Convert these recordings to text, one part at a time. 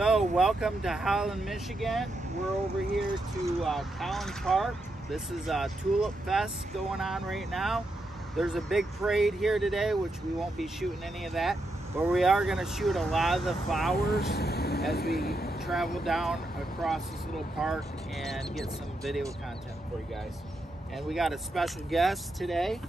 So, welcome to Holland, Michigan. We're over here to uh, Park. This is a Tulip Fest going on right now. There's a big parade here today, which we won't be shooting any of that, but we are going to shoot a lot of the flowers as we travel down across this little park and get some video content for you guys. And we got a special guest today,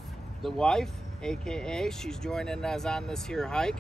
the wife, AKA, she's joining us on this here hike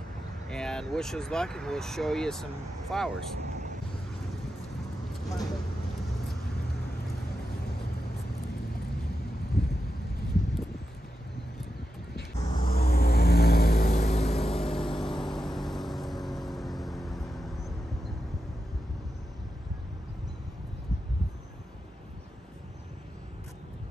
and wish us luck and we'll show you some flowers.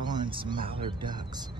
Some mallard ducks.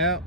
Well,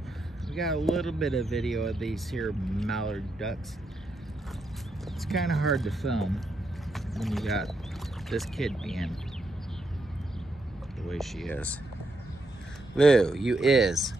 we got a little bit of video of these here mallard ducks. It's kind of hard to film when you got this kid being the way she is. Lou, you is.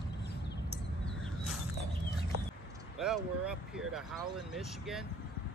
Well, we're up here to Holland, Michigan.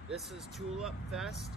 This is Tulip Fest.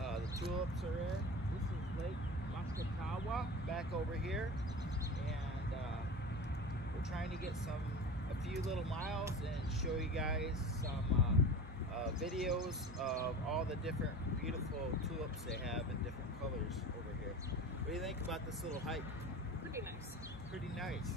Uh, the tulips are in. This is Lake Macatawa back over here. We're trying to get some a few little miles and show you guys some uh, uh, videos of all the different beautiful tulips they have in different colors over here. What do you think about this little hike? Pretty nice. Pretty nice.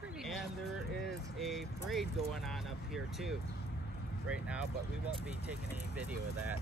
Pretty And there is a parade going on up here too right now, but we won't be taking any video of that.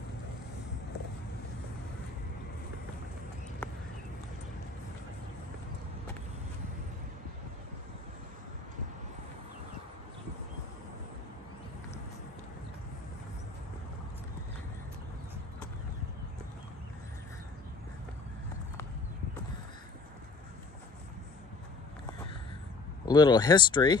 A little history.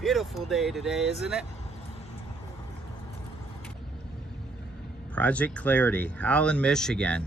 Beautiful day today, isn't it? Project Clarity, Holland, Michigan.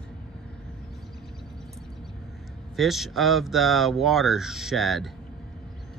Fish of the watershed.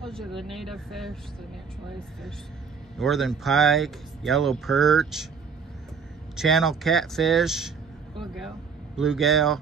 Those are the native fish, the naturalized fish. Northern pike, yellow perch, channel catfish, Bluegill, bluegill,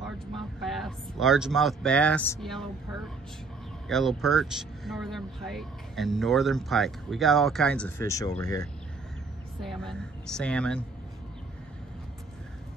largemouth bass, largemouth bass, yellow perch, yellow perch, northern pike, and northern pike. We got all kinds of fish over here. salmon. Salmon.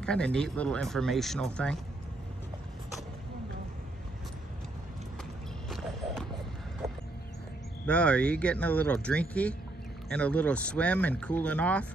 Kind of neat little informational thing. Belle, are you getting a little drinky and a little swim and cooling off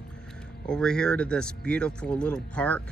over here to this beautiful little park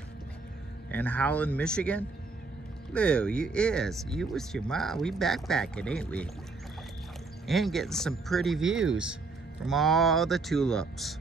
in Holland, Michigan? Lou, you is. You was your mom. We backpacking, ain't we? And getting some pretty views from all the tulips.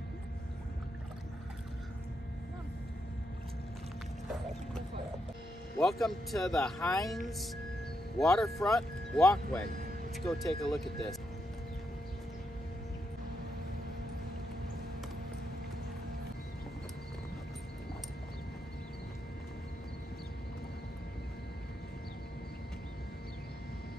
Welcome to the Heinz Waterfront Walkway. Let's go take a look at this.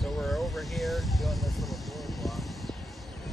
So we're over here doing this little boardwalk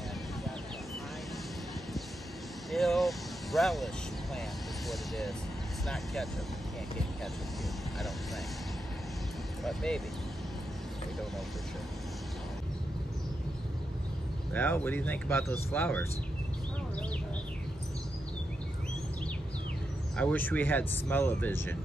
and we've got the Heinz Hill Relish plant is what it is. It's not ketchup. You can't get ketchup here, I don't think. But maybe. We don't know for sure. Well, what do you think about those flowers? Oh, really good. I wish we had smell-o-vision.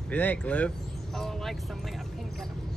What do you think, Lou? Oh, I like something They got pink in them.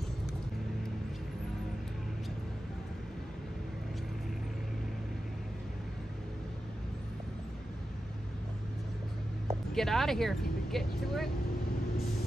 Get out of here if you could get to it.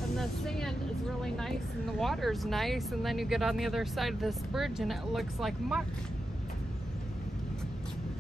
And the sand is really nice and the water is nice. And then you get on the other side of this bridge and it looks like muck.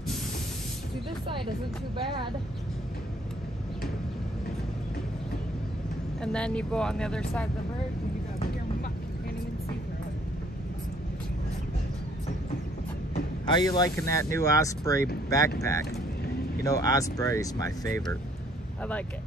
See, this side isn't too bad. And then you go on the other side of the bridge and you got pure muck. You can't even see through it. How are you liking that new Osprey backpack? You know, Osprey is my favorite. I like it.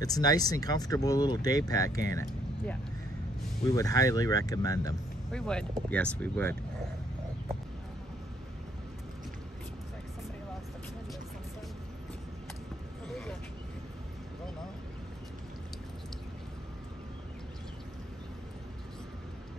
It's nice and comfortable little day pack, ain't it? Yeah, We would highly recommend them. we would. Yes, we would. Looks like somebody lost a pin or something. What is it?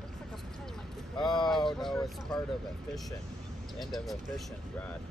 Looks like a pin, oh, like you put it in a Oh no, it's part of a fishing, end of a fishing rod.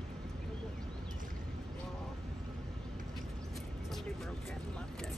Somebody broke it and left it.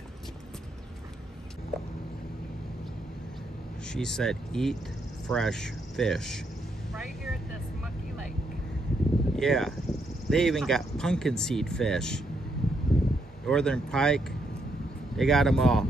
She said, eat fresh fish. Right here at this mucky lake. Yeah, they even got pumpkin seed fish. Northern pike, they got them all.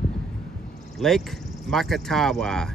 Lake Macatawa.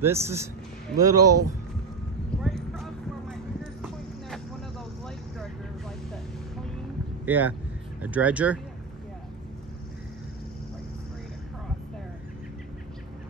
This is little, Right across where my finger's pointing, there's one of those lake dredgers like that clean. Yeah, a dredger. Yeah. Like straight.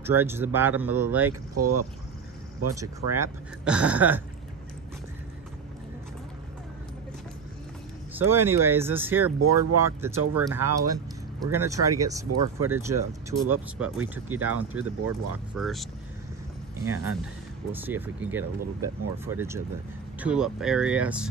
Dredge the bottom of the lake, pull up a bunch of crap. So anyways, this here boardwalk that's over in Holland, we're gonna try to get some more footage of tulips, but we took you down through the boardwalk first. And we'll see if we can get a little bit more footage of the tulip areas.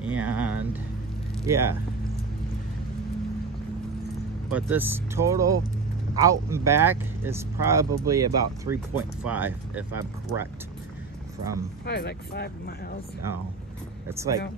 And yeah. But this total out and back is probably about 3.5 if I'm correct from Probably like five miles. no it's like No.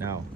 no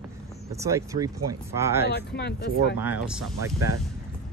it's like 3.5 Oh, like, come on, this four way. miles something like that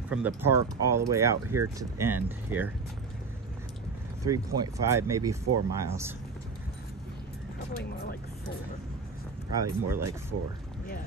from the park all the way out here to the end here 3.5 maybe four miles Probably more like four. probably more like four Yes.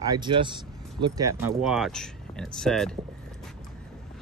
I just looked at my watch and it said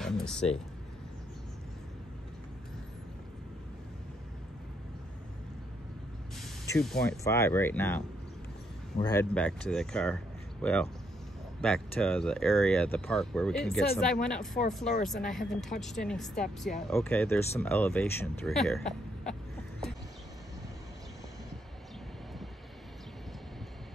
let me see Two point five right now. We're heading back to the car. Well, back to the area, of the park where we can get It get says some. I went up four floors and I haven't touched any steps yet. Okay, there's some elevation through here.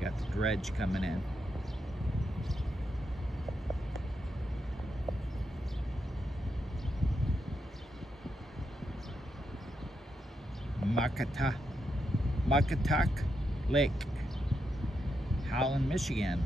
Got the dredge coming in. Makata, Makatak Lake, Holland, Michigan.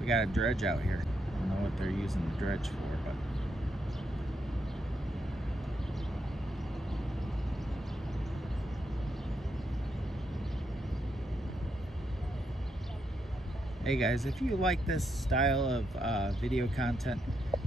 We got a dredge out here. I don't know what they're using the dredge for, but Hey guys, if you like this style of uh, video content,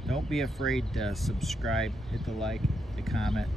don't be afraid to subscribe, hit the like, the comment,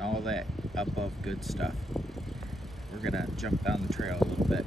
all that above good stuff. We're gonna jump down the trail a little bit.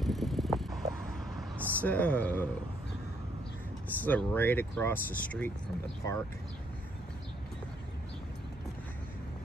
So, this is a right across the street from the park.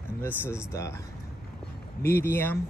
And this is the medium.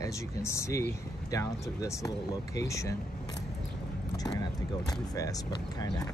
As you can see down through this little location. Try not to go too fast, but kind of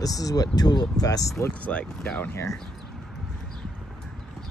This is what Tulip Fest looks like down here.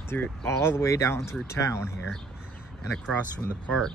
Through all the way down through town here and across from the park.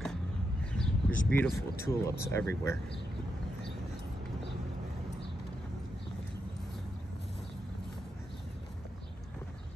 There's beautiful tulips everywhere.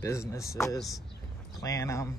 Businesses plant them.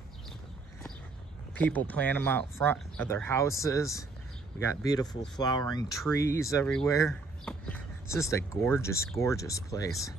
People plant them out front of their houses. We got beautiful flowering trees everywhere. It's just a gorgeous, gorgeous place.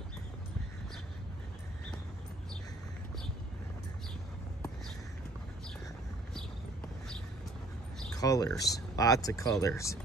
Colors, lots of colors.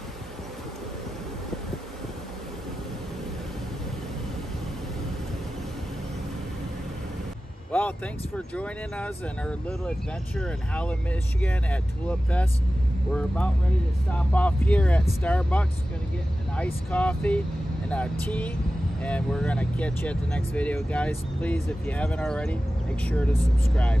Well, thanks for joining us in our little adventure in Holland, Michigan at Tulip Fest. We're about ready to stop off here at Starbucks. Gonna get an iced coffee and a tea, and we're gonna catch you at the next video, guys. Please, if you haven't already, make sure to subscribe.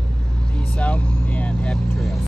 Peace out and happy trails.